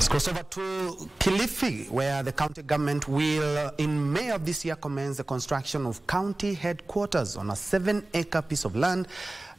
Let's cross over to Kilifi, where the county government will, in May of this year, commence the construction of county headquarters on a seven-acre piece of land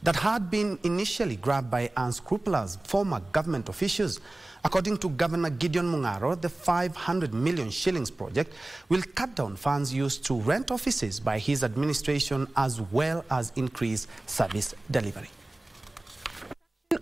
that had been initially grabbed by unscrupulous former government officials. According to Governor Gideon Mung'aro, the 500 million shillings project will cut down funds used to rent offices by his administration as well as increase service delivery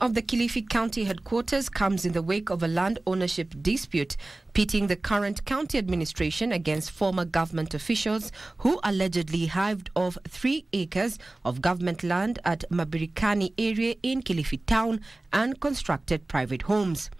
of the Kilifi County headquarters comes in the wake of a land ownership dispute pitting the current county administration against former government officials who allegedly hived off three acres of government land at Mabirikani area in Kilifi town and constructed private homes.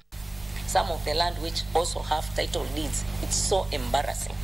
Some of the land which also have title deeds, it's so embarrassing.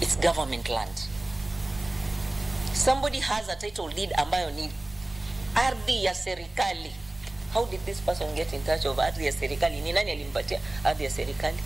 It's government land. Somebody has a title deed ambayo ni ardhi ya serikali how did this person get in touch of ardhi ya serikali? Ni nani alimpatia ardhi ya serikali?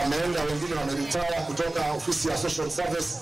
Wameenda wengine wameritaya kutoka ofisi ya social service,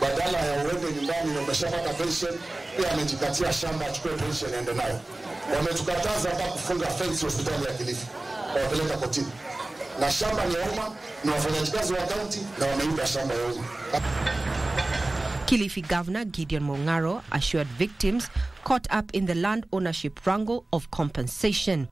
badala ya uende nyumbani umeshapata pension, pia amejipatia shamba achukue pension aende nayo. Wametukataza hata kufunga fence hospitali ya Kilifi, wawapeleka kotini, na shamba ni ya umma, ni wafanyakazi wa kaunti na wameiba shamba ya umma. Kilifi Governor Gideon Mongaro assured victims caught up in the land ownership wrangle of compensation.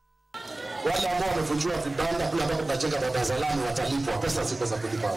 Wale ambao wamevunjiwa vibanda kule ambao tunajenga baba za lami watalipwa, pesa ziko za kulipa.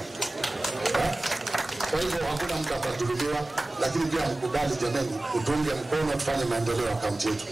Kwa hivyo hakuna mtu atadhulumiwa, lakini pia mkubali jameni, utunge mkono tufanye maendeleo ya kaunti yetu.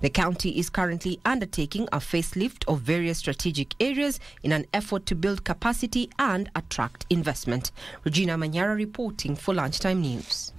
The county is currently undertaking a facelift of various strategic areas in an effort to build capacity and attract investment. Regina Manyara reporting for Lunchtime News.